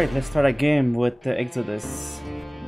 Alright, let's start a game with the Exodus,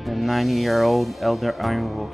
the 90 year old Elder Iron Wolf.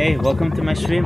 Hey, welcome to my stream.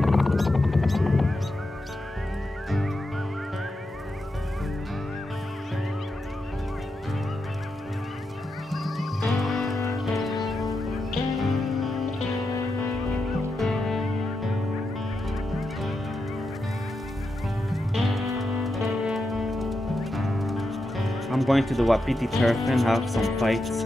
I'm going to the Wapiti turf and have some fights.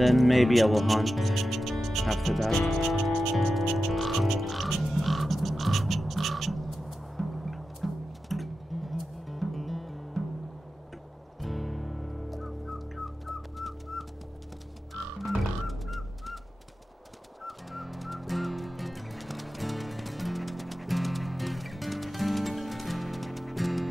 Then maybe I will hunt after that.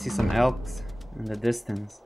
See some elks in the distance.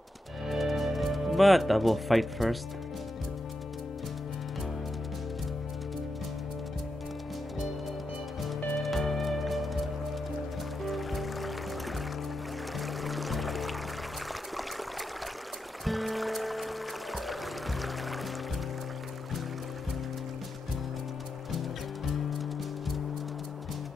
But I will fight first.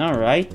Know, right?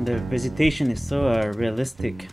The vegetation is so uh, realistic.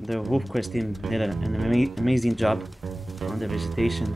The Wolf Quest team did an ama- amazing job on the vegetation.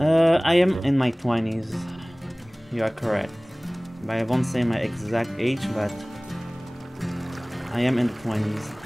Uh, I am in my 20s. You are correct. But I won't say my exact age, but I am in the 20s.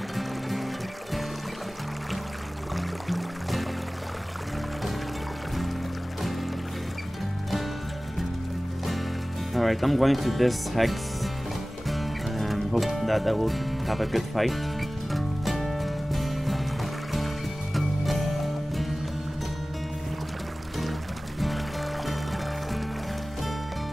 Alright, I'm going to this hex and hope that I will have a good fight.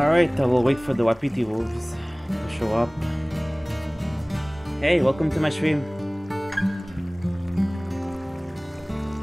Alright, I will wait for the Wapiti wolves to show up. Hey, welcome to my stream.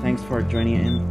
Thanks for joining in.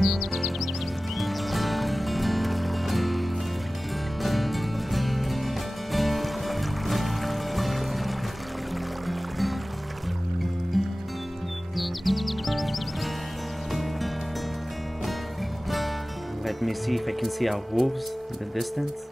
Let me see if I can see our wolves in the distance.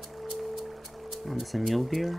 Oh, there's a mule deer.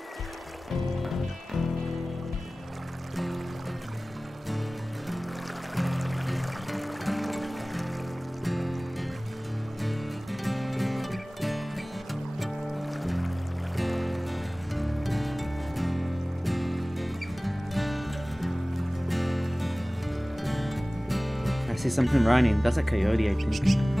See something running. That's a coyote, I think.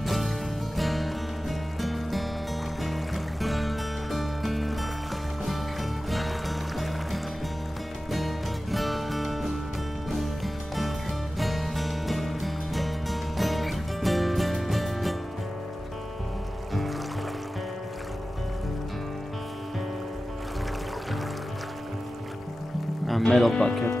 Metal bucket.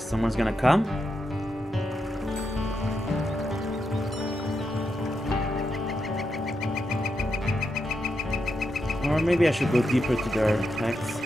Someone's gonna come. Or maybe I should go deeper to their attacks.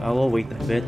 I will wait a bit.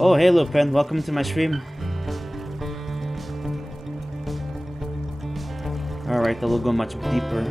Oh, hey Lupin, welcome to my stream. Alright, I will go much deeper.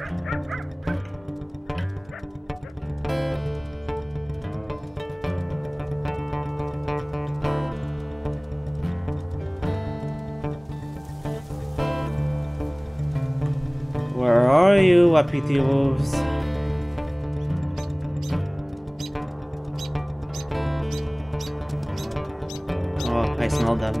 Oh, I smell them.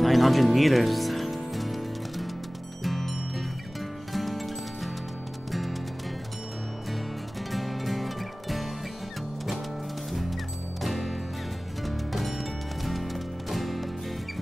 900 meters.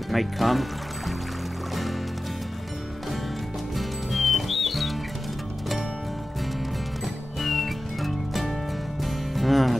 Might come.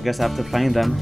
Guess I have to find them.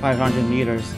Five hundred meters.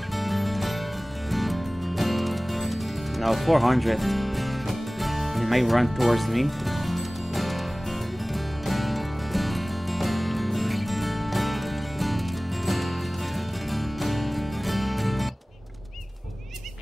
No, four hundred. He might run towards me.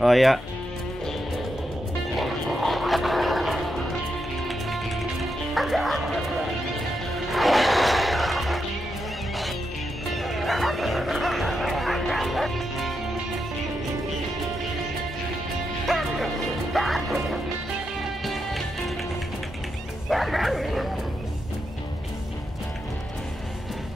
Oh yeah.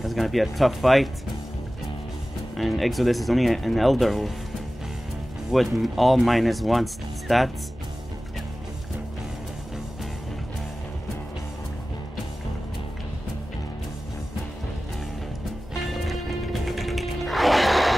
That's gonna be a tough fight. And Exodus is only an Elder with all minus one stats.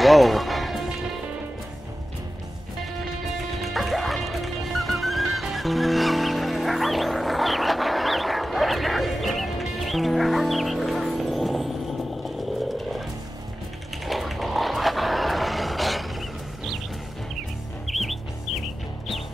Whoa.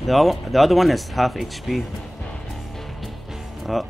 The, the other one is half HP. Oh.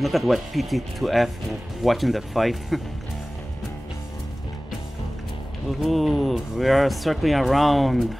Look at what PT2F watching the fight. Woohoo! We are circling around.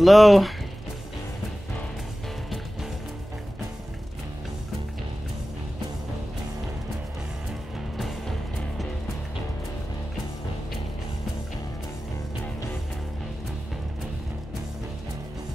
Low.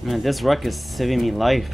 Man, this rock is saving me life.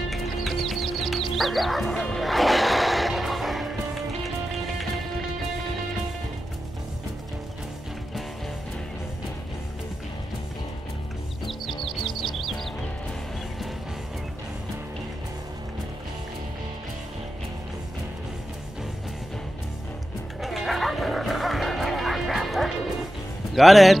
Got it.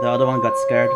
The other one got scared.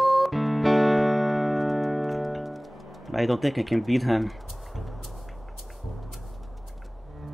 I don't think I can beat him.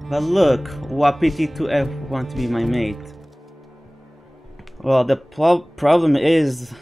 But look, Wapiti2F want to be my mate. Well, the pro problem is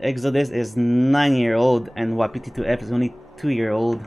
Exodus is 9 year old and Wapiti2F is only 2 year old.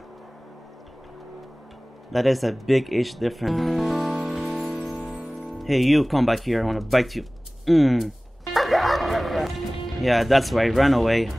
That is a big age difference. Hey you, come back here, I wanna bite you. Mm. Yeah, that's why I ran away.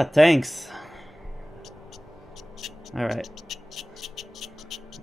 Ah, thanks. Alright.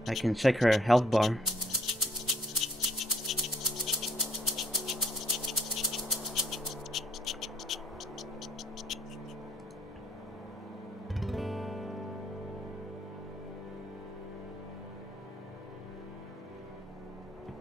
I can check her health bar.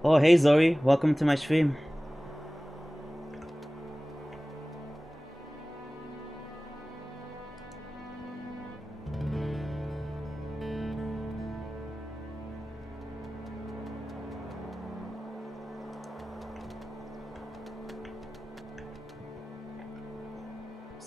Oh, hey Zoe, welcome to my stream.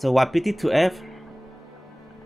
So Wapiti2F,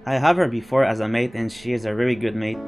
I have her before as a mate and she is a very good mate.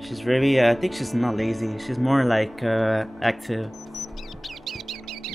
She's really, uh, I think she's not lazy, she's more like uh, active.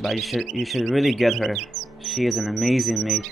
But you should, you should really get her. She is an amazing mate.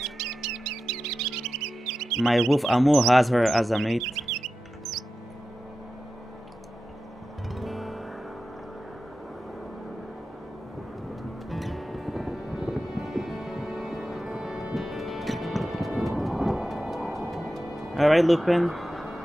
My wolf Amu has her as a mate. Lupin,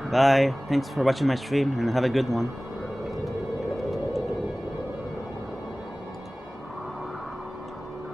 bye. Thanks for watching my stream and have a good one.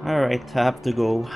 Alright, I have to go.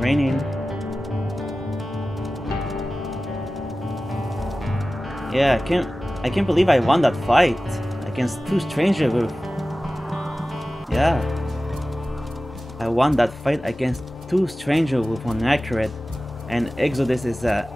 Raining. Yeah, I can't I can't believe I won that fight against two strangers with Yeah. I won that fight against two strangers with one accurate and Exodus is a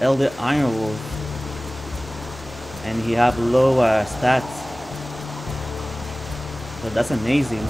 Elder Iron Wolf and he have low uh, stats. So that's amazing.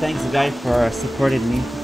Thanks guys for supporting me.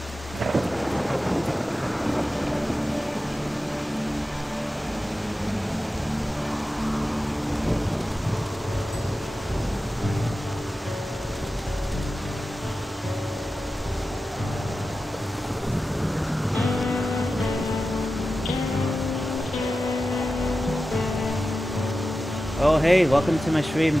Hey, welcome to my stream.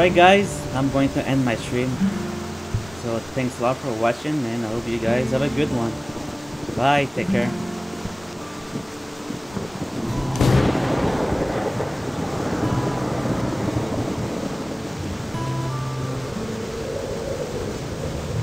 Alright guys, I'm going to end my stream. So thanks a lot for watching and I hope you guys have a good one. Bye, take care.